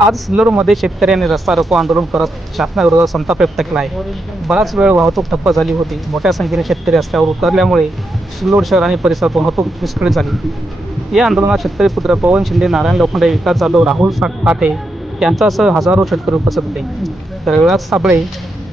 आज सिल्लोडमध्ये शेतकऱ्यांनी रस्ता रोको आंदोलन करत शासनाविरोधात संताप व्यक्त केला आहे. बराच वेळ वाहतूक ठप्प झाली होती. मोठ्या संख्येने शेतकरी रस्त्यावर उतरल्यामुळे सिल्लोड शहर आणि परिसरात वाहतूक विस्कळीत झाली. या आंदोलनात शेतकरी पुत्र पवन शिंदे नारायण लोखंडे विकास जाधव राहुल साठे यांच्यासह हजारो शेतकरी उपस्थित होते. तर विलास साबळे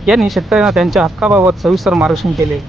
यांनी शेतकऱ्यांना त्यांच्या हक्काबाबत सविस्तर मार्गदर्शन केले.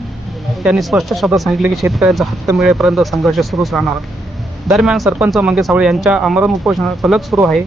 त्यांनी स्पष्ट शब्दात सांगितले की शेतकऱ्यांचा हक्क मिळेपर्यंत संघर्ष सुरूच राहणार. दरम्यान सरपंच मंगेश सावळे यांच्या आमरण उपोषण फलक सुरू आहे.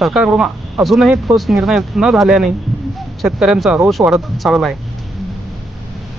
सरकारकडून अजूनही ठोस निर्णय न झाल्याने शेतकऱ्यांचा रोष वाढत चालला आहे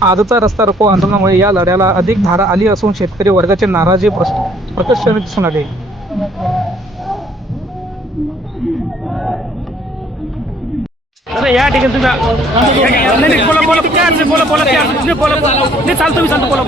आजचा रस्ता रोको आंदोलनामुळे या लढ्याला अधिक धारा आली असून शेतकरी वर्गाचे नाराजी प्रस- प्रकर्षाने दिसून आले या ठिकाणी तुम्ही बोला बोला बोला बोला बोला बोला बोला बोला बोला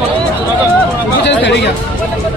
बोला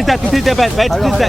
तिथेच जा तिथेच जा बॅट बॅट तिथेच जा.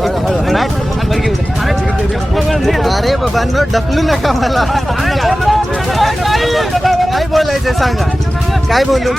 अरे बाबांनो ढकलू नका मला. काय बोलायचं सांगा? काय बोलू?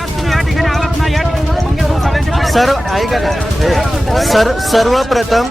सर्व ऐका ना हे, सर सर्वप्रथम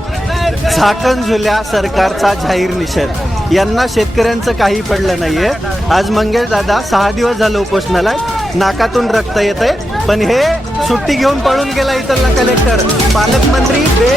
झाकण झुल्या सरकारचा जाहीर निषेध. यांना शेतकऱ्यांचं काही पडलं नाहीये. आज मंगेश दादा सहा दिवस झालं उपोषणाला. नाकातून रक्त येत आहे पण हे सुट्टी घेऊन पळून गेला इथला कलेक्टर पालकमंत्री बे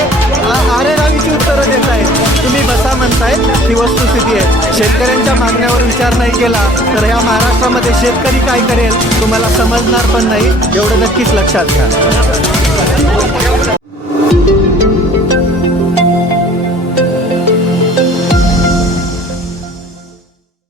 आरे रावीची उत्तरं देत आहेत तुम्ही बसा म्हणताय ही वस्तुस्थिती आहे. शेतकऱ्यांच्या मागण्यावर विचार नाही केला तर ह्या महाराष्ट्रामध्ये शेतकरी काय करेल तुम्हाला समजणार पण नाही. एवढं नक्कीच लक्षात घ्या.